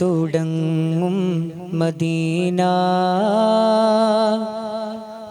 തുടങ്ങും മദീന.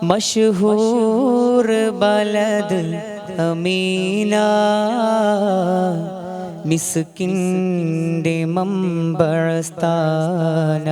മഷഹൂർ ബലദ് അമീന. മിസ്കിന്റെ മമ്പഴസ്ഥാന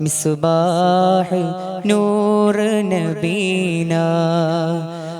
മിസ്ബാഹ് നൂർ നബീന.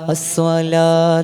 അസ്വലാ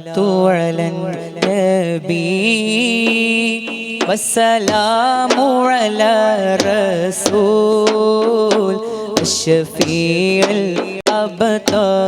അലൻ നബീ. والسلام على الرسول الشفيع الأبطحي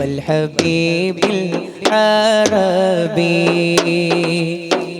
والحبيب العربي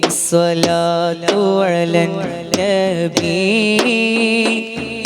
الصلاة على النبي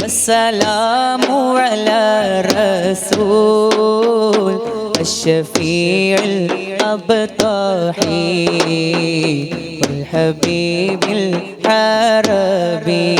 والسلام على الرسول الشفيع الأبطاحي والحبيب الحربي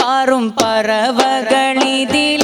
பாரும் பறவகளிதில்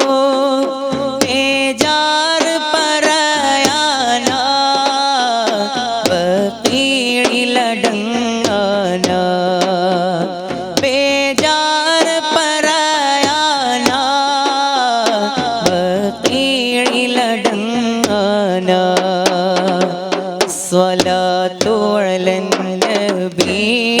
الصلاة على النبي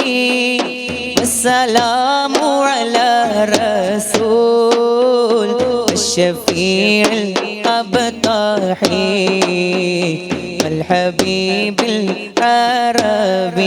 والسلام على رسول۔ الشفيع الأبطحي والحبيب العربي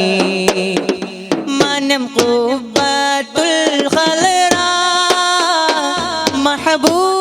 من قبة الخلراء محبوب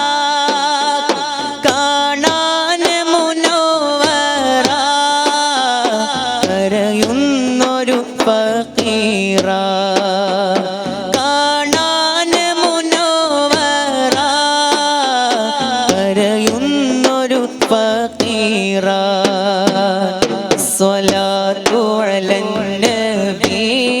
على النبي.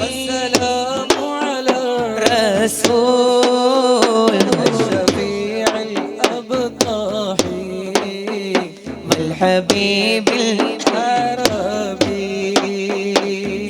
والسلام على الرسول الشفيع والحبيب العربي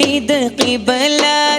إذا قبلك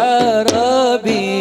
العربي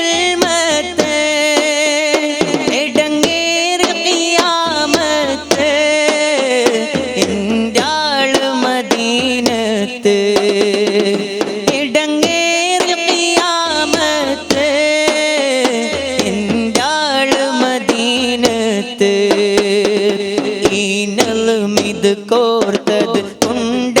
ഇത് കോർത്തത് കൊണ്ട്.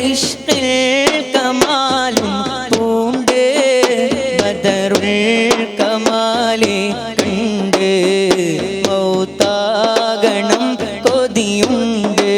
ഇഷ്കിൽ കമാലും പൂണ്ട്. ബദറുൽ കമാലെ കണ്ട്. മൗത്താകണം കൊതിയുണ്ട്.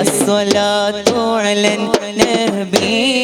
അസ്വലാ തോഴലൻ നബി.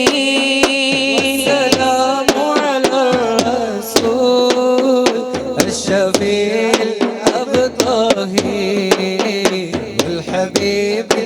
Ave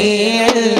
الشفيع